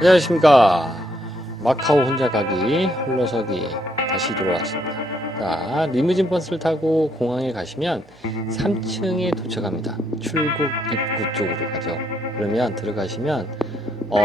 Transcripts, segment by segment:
안녕하십니까. 마카오 혼자 가기 홀로서기 다시 돌아왔습니다. 자 리무진 버스를 타고 공항에 가시면 3층에 도착합니다. 출국 입구 쪽으로 가죠. 그러면 들어가시면 어,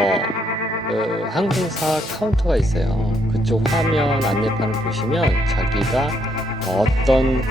그 항공사 카운터가 있어요. 그쪽 화면 안내판을 보시면 자기가 어떤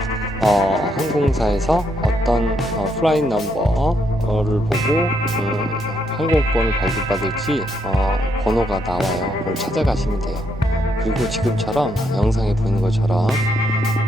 어, 항공사에서 어떤 어, 플라인 넘버를 보고 음, 항공권을 발급받을지 어, 번호가 나와요. 그걸 찾아가시면 돼요. 그리고 지금처럼 영상에 보이는 것처럼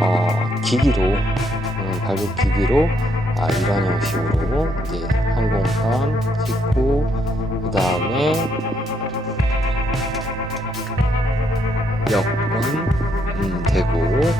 어, 기기로 음, 발급 기기로 아, 이런 형식으로 이제 항공권 찍고 그 다음에 여권 음, 되고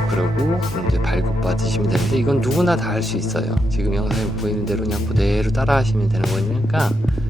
그러고 이제 발급 받으시면 되는데 이건 누구나 다 할 수 있어요. 지금 영상에 보이는 대로 그냥 그대로 따라 하시면 되는 거니까 뭐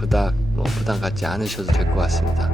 그닥 뭐 부담 갖지 않으셔도 될 것 같습니다.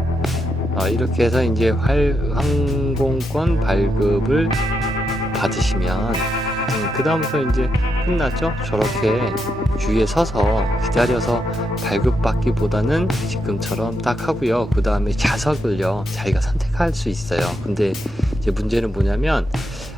어, 이렇게 해서 이제 활, 항공권 발급을 받으시면 그 다음부터 이제 끝났죠. 저렇게 주위에 서서 기다려서 발급받기보다는 지금처럼 딱 하고요. 그 다음에 좌석을요 자기가 선택할 수 있어요. 근데 이제 문제는 뭐냐면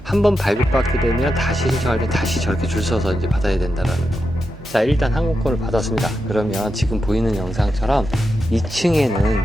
한번 발급받게 되면 다시 신청할 때 다시 저렇게 줄 서서 이제 받아야 된다라는 거. 자 일단 항공권을 받았습니다. 그러면 지금 보이는 영상처럼 2층에는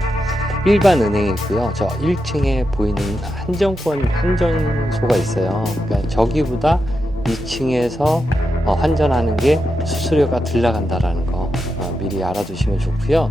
일반 은행이고요. 저 1층에 보이는 한정권 한전소가 있어요. 그러니까 저기보다 2층에서 어, 환전하는 게 수수료가 덜 나간다라는 거 어, 미리 알아두시면 좋고요.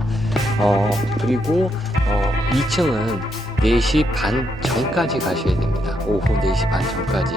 어, 그리고 어, 2층은 4시 반 전까지 가셔야 됩니다. 오후 4시 반 전까지.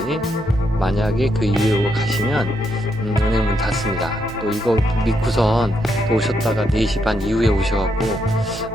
만약에 그 이후로 가시면 음, 은행 문 닫습니다. 또 이거 믿고선 또 오셨다가 4시 반 이후에 오셔갖고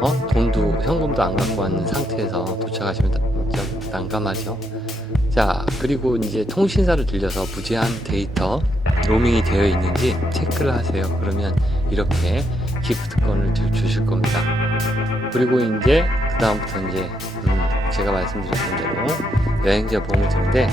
어? 돈도 현금도 안 갖고 왔는 상태에서 도착하시면 나- 저- 난감하죠. 자 그리고 이제 통신사를 들려서 무제한 데이터 로밍이 되어 있는지 체크를 하세요. 그러면 이렇게 기프트권을 주- 주실 겁니다. 그리고 이제 그 다음부터 이제 음, 제가 말씀드렸던 대로 여행자 보험을 드는데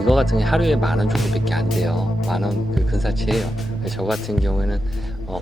이거 같은 게 하루에 만 원 정도밖에 안 돼요. 만원 그 근사치예요. 저 같은 경우에는 어,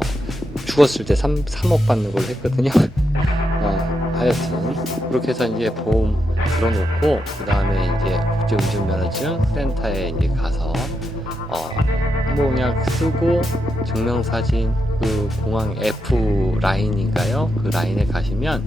죽었을 때 3, 3억 받는 걸로 했거든요. 어, 하여튼 그렇게 해서 이제 보험 들어놓고 그 다음에 이제 국제운전면허증 센터에 이제 가서 어, 뭐 그냥 쓰고 증명사진 그 공항 F 라인인가요? 그 라인에 가시면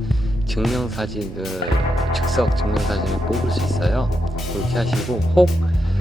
증명사진 그 즉석 증명사진을 뽑을 수 있어요. 그렇게 하시고 혹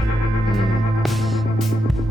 음,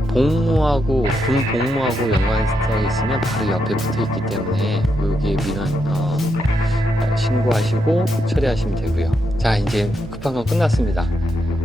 복무하고 군 복무하고 연관성이 있으면 바로 옆에 붙어 있기 때문에 여기에 민원 어, 어, 신고하시고 처리하시면 되고요. 자 이제 급한 건 끝났습니다.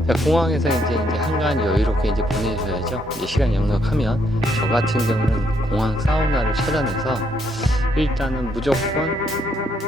자, 공항에서 이제, 이제 한간 여유롭게 이제 보내셔야죠. 이제 시간 영역하면 저 같은 경우는 공항 사우나를 찾아내서 일단은 무조건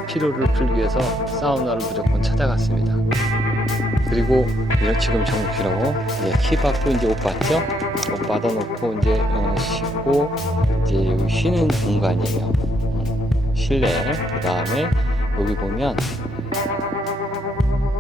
피로를 풀기 위해서 사우나를 무조건 찾아갔습니다. 그리고 이런 지금 정필하고 이제 키 받고 이제 옷 받죠? 옷 받아놓고 이제 어, 씻고 이제 쉬는 공간이에요. 음, 실내. 그 다음에 여기 보면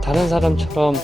다른 사람처럼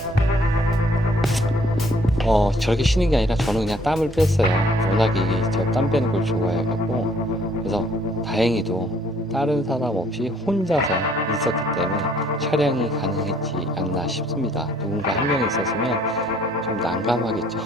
어 저렇게 쉬는 게 아니라 저는 그냥 땀을 뺐어요. 워낙에 저땀 빼는 걸 좋아해갖고 그래서 다행히도 다른 사람 없이 혼자서 있었기 때문에 촬영이 가능했지 않나 싶습니다. 누군가 한 명 있었으면 좀 난감하겠죠.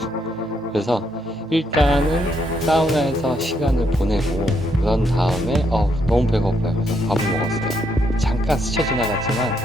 그래서 일단은 사우나에서 시간을 보내고 그런 다음에 어 너무 배고파요. 그래서 밥을 먹었어요. 잠깐 스쳐 지나갔지만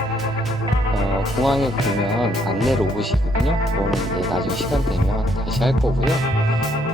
어, 공항에 보면 안내 로봇이거든요. 그거는 이제 나중에 시간 되면 다시 할 거고요.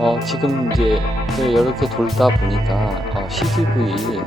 어, 지금 이제 이렇게 돌다 보니까 어, CGV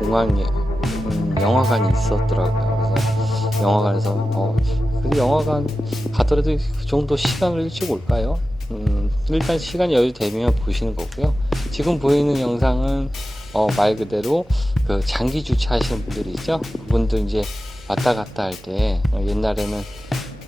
공항에 음, 영화관이 있었더라고요. 그래서 영화관에서 어, 그 영화관 가더라도 그 정도 시간을 일찍 올까요? 음, 일단 시간 여유 되면 보시는 거고요. 지금 보이는 영상은 어, 말 그대로 그 장기 주차하시는 분들이 있죠. 그분들 이제 왔다 갔다 할 때 옛날에는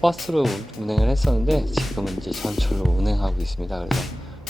버스로 운행을 했었는데 지금은 이제 전철로 운행하고 있습니다. 그래서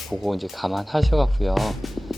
그거 이제 감안하셔갖고요.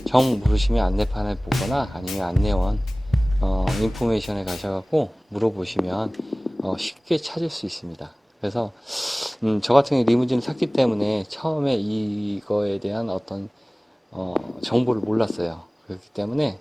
정 모르시면 안내판을 보거나 아니면 안내원 어, 인포메이션에 가셔갖고 물어보시면 어, 쉽게 찾을 수 있습니다. 그래서 음, 저 같은 리무진을 탔기 때문에 처음에 이거에 대한 어떤 어, 정보를 몰랐어요. 그렇기 때문에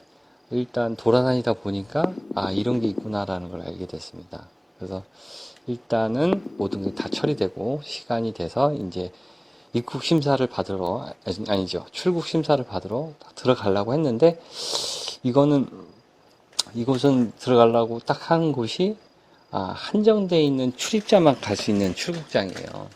일단 돌아다니다 보니까 아 이런 게 있구나라는 걸 알게 됐습니다. 그래서 일단은 모든 게 다 처리되고 시간이 돼서 이제 입국 심사를 받으러 아니- 아니죠 출국 심사를 받으러 들어가려고 했는데 이거는 이곳은 들어가려고 딱 하는 곳이 아, 한정돼 있는 출입자만 갈 수 있는 출국장이에요.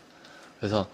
그래서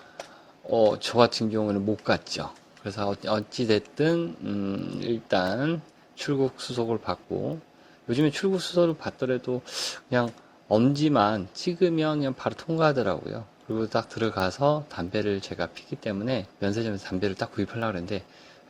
어, 저 같은 경우는 못 갔죠. 그래서 어- 어찌됐든 음, 일단 출국 수속을 받고 요즘에 출국 수속을 받더라도 그냥 엄지만 찍으면 그냥 바로 통과하더라고요. 그리고 딱 들어가서 담배를 제가 피기 때문에 면세점에서 담배를 딱 구입하려고 했는데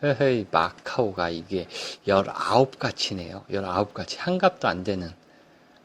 헤헤이 마카오가 이게 19가치네요. 19가치. 한 값도 안 되는.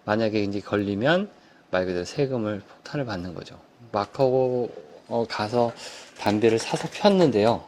만약에 이제 걸리면 말 그대로 세금을 폭탄을 받는 거죠. 마카오 어, 가서 담배를 사서 폈는데요.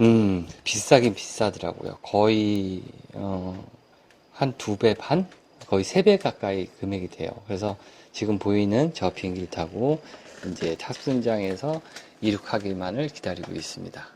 음, 비싸긴 비싸더라고요. 거의, 어, 한 두 배 반? 거의 세 배 가까이 금액이 돼요. 그래서 지금 보이는 저 비행기를 타고 이제 탑승장에서 이륙하기만을 기다리고 있습니다.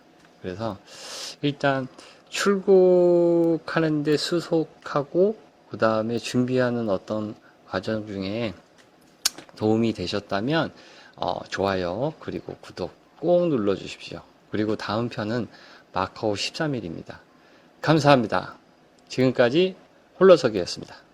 그래서 일단 출국하는데 수속하고 그 다음에 준비하는 어떤 과정 중에 도움이 되셨다면 어, 좋아요 그리고 구독 꼭 눌러 주십시오. 그리고 다음 편은 마카오 13일입니다. 감사합니다. 지금까지 홀로서기였습니다.